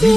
โอเ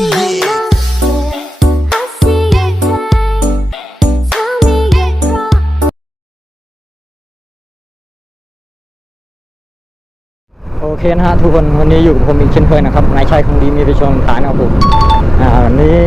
คนะฮะทุกคนวันนี้อยู่กับผมอีกเช่นเคยนะครับนายชัยคงดีมีไปชมฐานนะครับผมอ่าวันนี้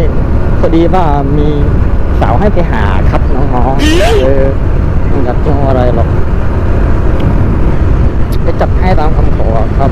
พอดีว่ามีสาวให้ไปหาครับน้องๆเออไม่อยากจะเอาอะไรหรอกไปจัดให้ตามคำขอครับ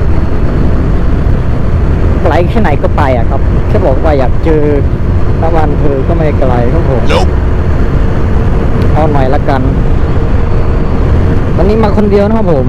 ลแค่ไหนก็ไปอะครับ แค่บอกว่าอยากเจอน้ำมันเธอก็ไม่ไกลครับผมเอาหน่อยละกัน วันนี้มาคนเดียวนะครับผม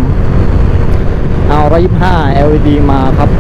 เอา125 LED มาครับ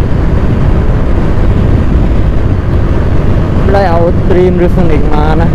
ไม่ได้เอาดรีมหรือโซนิกมานะ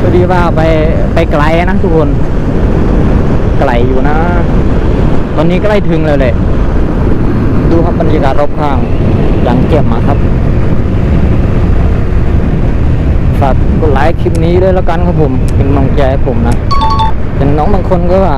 พอดีว่าไปไปไกลนะทุกคนไกลอยู่นะ ตอนนี้ใกล้ถึงเลยเลยดูครับบรรยากาศรอบข้าง อย่างเก็บมาครับ ฝากกดไลค์คลิปนี้ด้วยแล้วกันครับผม เป็นกำลังใจให้ผมนะเป็นน้องบางคนก็ว่า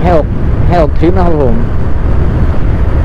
ให้ออกให้ออกทริปนะครับผม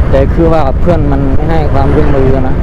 แต่คือว่าเพื่อนมันไม่ให้ความร่วมมือนะ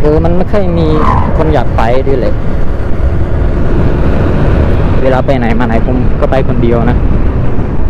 เออมันไม่ค่อยมีคนอยากไปด้วยเลย เวลาไปไหนมาไหนผมก็ไปคนเดียวนะ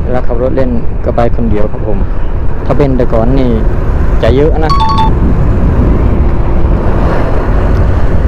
เวลาขับรถเล่นก็ไปคนเดียวครับผม ถ้าเป็นแต่ก่อนนี่ จะเยอะนะ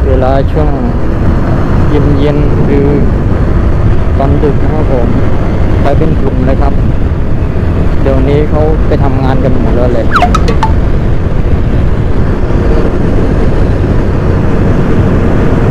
เวลาช่วงเย็นเย็นๆหรือตอนดึกนะครับผมไปเป็นกลุ่มเลยครับ เดี๋ยวนี้เขาไปทำงานกันหมดแล้วเลย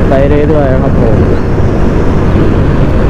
ไปเรื่อยๆครับผม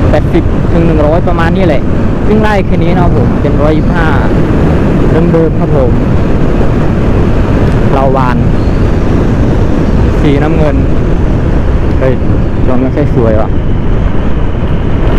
แปดสิบถึงหนึ่งร้อยประมาณนี้แหละวิ่งไล่แค่นี้นะผมเป็นร้อยยี่ห้าเดิมๆครับผม เราวาน สีน้ำเงิน เฮ้ยเราไม่ค่อยสวยว่ะ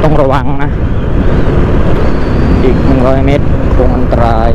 ต้องระวังนะ อีกหนึ่งร้อยเมตรคงอันตราย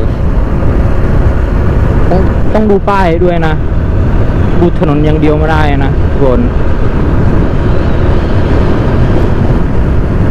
ต้องต้องดูป้ายด้วยนะ ดูถนนอย่างเดียวไม่ได้นะทุกคน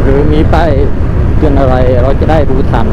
หรือมีป้ายเตือนอะไรเราจะได้รู้ทัน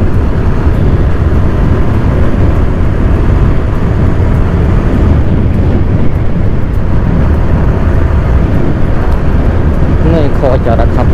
เมื่อยคอจะระครับ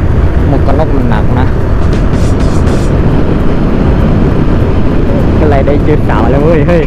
หมวกกันน็อกมันหนักนะ ก็เลยได้เจอสาวแล้วเว้ยเฮ้ย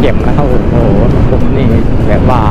เจ็บนะครับผมโอ้โหผมนี่แบบว่า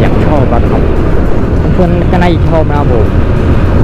อยากชอบอะครับเพื่อน ก็น่าจะชอบนะครับผม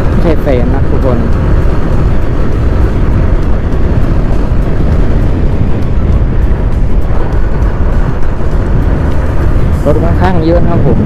ไม่ใช่เฟนนะทุกคนรถค่อนข้างเยอะนะครับผม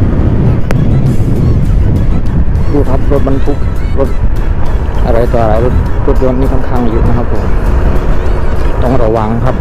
ดูครับรถบรรทุกรถอะไรต่ออะไรรถรถยนต์นี่ค่อนข้างเยอะนะครับผม ต้องระวังครับ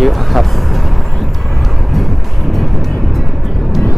เยอะครับ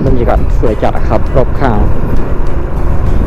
บรรยากาศสวยจัดครับ รอบข้าง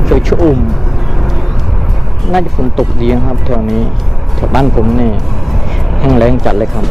สวยชุ่มน่าจะฝนตกดีนะครับแถวนี้แถวบ้านผมนี่แห้งแล้งจัดเลยครับ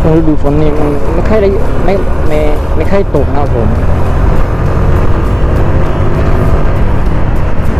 ช่วงฤดูฝนนี่มันไม่ค่อยได้ไม่ไม่ไม่ค่อยตกนะครับผม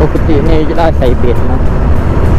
ปกตินี่จะได้ใส่เบ็ดนะ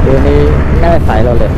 เดี๋ยวนี้ไม่ได้ใส่เราเลย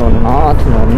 นนเนาะถนน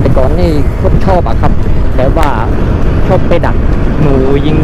แต่ก่อนนี่โคตรชอบอะครับ แต่ว่าชอบไปดักหนูยิง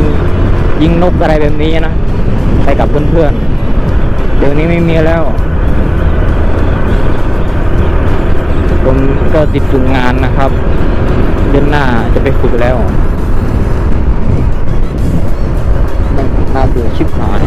ยิงนกอะไรแบบนี้นะไปกับเพื่อนๆ เดี๋ยวนี้ไม่มีแล้ว ผมก็ติดฝึกงานนะครับ เดือนหน้าจะไปฝึกแล้วน่าเบื่อชิบหาย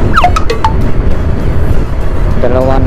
แต่ละวัน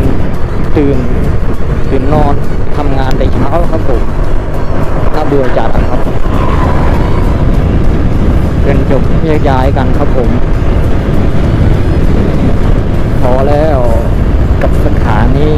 ตื่นตื่นนอนทำงานแต่เช้าครับผมน่าเบื่อจัดอะครับเรียนจบแยกย้ายกันครับผม พอแล้วกับสาขานี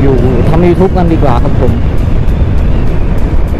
อยู่ทำยูทูบกันดีกว่าครับผม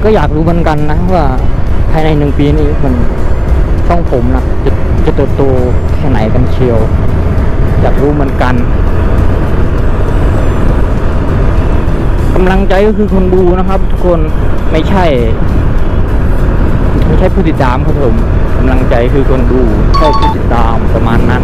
ก็อยากรู้เหมือนกันนะว่าภายในหนึ่งปีนี้มันช่องผมนะจะจะเติบโตแค่ไหนกันเชียว อยากรู้เหมือนกันกำลังใจก็คือคนดูนะครับ ทุกคนไม่ใช่ไม่ใช่ผู้ติดตามครับผมกำลังใจคือคนดูใช่ผู้ติดตามประมาณนั้น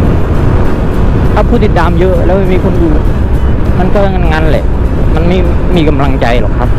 ถ้าผู้ติดตามเยอะแล้วไม่มีคนดู มันก็งั้นๆแหละ มันไม่มีกำลังใจหรอกครับ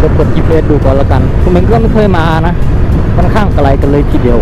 ก็กด GPS ดูก่อนละกันผมเองก็ไม่เคยมานะค่อนข้างไกลกันเลยทีเดียว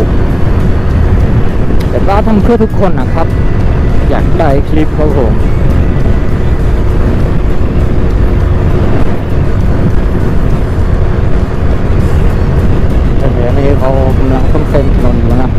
แต่ก็ทำเพื่อทุกคนนะครับ อยากได้คลิปครับผมแต่เดี๋ยวนี้เขากำลังต้องเซ็นถนนอยู่นะ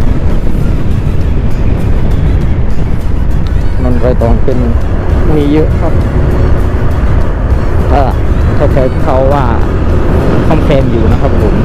ถนนรอยตองเป็นมีเยอะครับถ้าเข้าใจที่เขาว่า คอมเพลนอยู่นะครับผม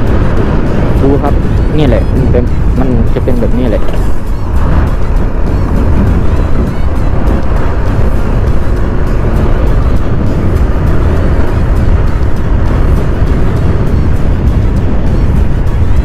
ดูครับนี่แหละมันเป็นมันจะเป็นแบบนี้แหละ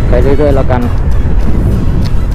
ไปเรื่อยๆแล้วกัน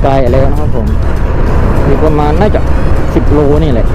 ไกลแล้วนะครับผมอีกประมาณน่าจะสิบโลนี่แหละ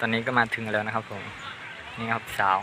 ตอนนี้ก็มาถึงแล้วนะครับผม นี่ครับสาว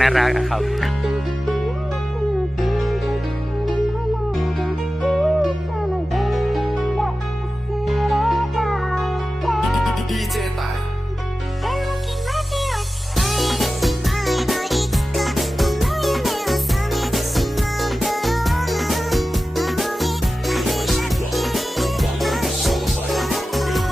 น่ารักอะครับ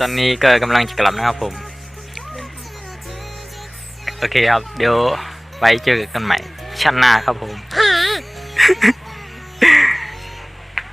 ตอนนี้ก็กำลังจะกลับนะครับผม โอเคครับ เดี๋ยวไว้เจอกันใหม่ ชั้นหน้าครับผม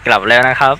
กลับแล้วนะครับ